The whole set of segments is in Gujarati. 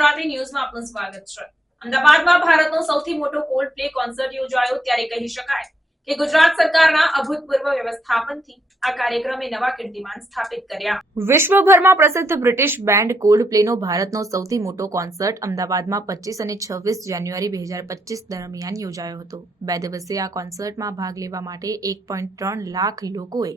ગુજરાતી ન્યૂઝમાં આપનું સ્વાગત છે. અમદાવાદમાં ભારતનો સૌથી મોટો કોલ્ડ પ્લે કોન્સર્ટ યોજાયો, ત્યારે કહી શકાય કે ગુજરાત સરકારના અભૂતપૂર્વ વ્યવસ્થાપનથી આ કાર્યક્રમે નવા કીર્તિમાન સ્થાપિત કર્યા. વિશ્વભરમાં પ્રસિદ્ધ બ્રિટિશ બેન્ડ કોલ્ડ પ્લેનો ભારતનો સૌથી મોટો કોન્સર્ટ અમદાવાદમાં પચીસ અને છવ્વીસ જાન્યુઆરી બે હજાર પચીસ દરમિયાન યોજાયો હતો. બે દિવસીય આ કોન્સર્ટમાં ભાગ લેવા માટે એક પોઈન્ટ ત્રણ લાખ લોકોએ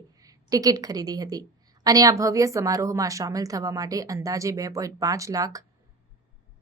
ટિકિટ ખરીદી હતી અને આ ભવ્ય સમારોહમાં સામેલ થવા માટે અંદાજે બે પોઈન્ટ પાંચ લાખ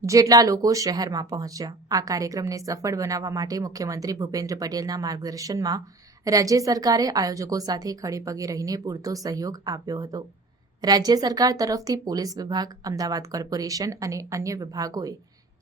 જેટલા લોકો શહેરમાં પહોંચ્યા. આ કાર્યક્રમને સફળ બનાવવા માટે મુખ્યમંત્રી ભૂપેન્દ્ર પટેલના માર્ગદર્શનમાં રાજ્ય સરકારે આયોજકો સાથે ખડેપગે રહીને પૂરતો સહયોગ આપ્યો હતો. રાજ્ય સરકાર તરફથી પોલીસ વિભાગ, અમદાવાદ કોર્પોરેશન અને અન્ય વિભાગોએ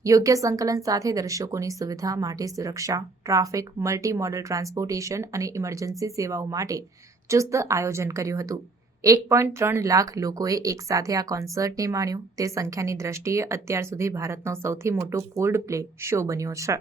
યોગ્ય સંકલન સાથે દર્શકોની સુવિધા માટે સુરક્ષા, ટ્રાફિક મલ્ટી મોડલ ટ્રાન્સપોર્ટેશન અને ઇમરજન્સી સેવાઓ માટે ચુસ્ત આયોજન કર્યું હતું. એક પોઈન્ટ ત્રણ લાખ લોકોએ એકસાથે આ કોન્સર્ટને માણ્યો. તે સંખ્યાની દ્રષ્ટિએ અત્યાર સુધી ભારતનો સૌથી મોટો કોલ્ડ પ્લે શો બન્યો છે.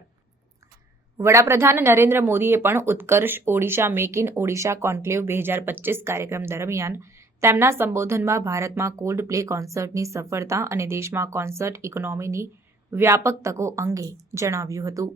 વડાપ્રધાન નરેન્દ્ર મોદીએ પણ Utkarsh Odisha make in Odisha conclave બે હજાર પચીસ કાર્યક્રમ દરમિયાન તેમના સંબોધનમાં ભારતમાં કોલ્ડ પ્લે કોન્સર્ટની સફળતા અને દેશમાં કોન્સર્ટ ઇકોનોમીની વ્યાપક તકો અંગે જણાવ્યું હતું.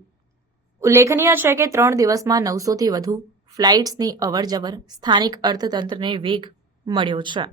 ઉલ્લેખનીય છે કે ત્રણ દિવસમાં નવસોથી વધુ ફ્લાઇટ્સની અવરજવર સ્થાનિક અર્થતંત્રને વેગ મળ્યો છે.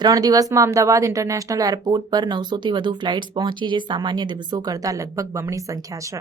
ત્રણ દિવસમાં અમદાવાદ ઇન્ટરનેશનલ એરપોર્ટ પર નવસોથી વધુ ફ્લાઇટ્સ પહોંચી જે સામાન્ય દિવસો કરતાં લગભગ બમણી સંખ્યા છે.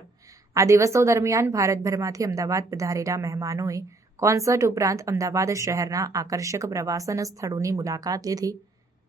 આ દિવસો દરમિયાન ભારતભરમાંથી અમદાવાદ પધારેલા મહેમાનોએ કોન્સર્ટ ઉપરાંત અમદાવાદ શહેરના આકર્ષક પ્રવાસન સ્થળોની મુલાકાત લીધી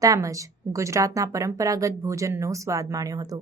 તેમજ ગુજરાતના પરંપરાગત ભોજનનો સ્વાદ માણ્યો હતો.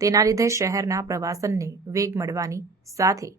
તેના લીધે શહેરના પ્રવાસનને વેગ મળવાની સાથે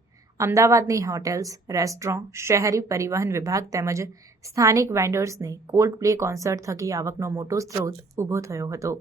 અમદાવાદની હોટેલ્સ, રેસ્ટોરન્ટ, શહેરી પરિવહન વિભાગ તેમજ સ્થાનિક વેન્ડર્સને કોલ્ડ પ્લે કોન્સર્ટ થકી આવકનો મોટો સ્ત્રોત ઊભો થયો હતો.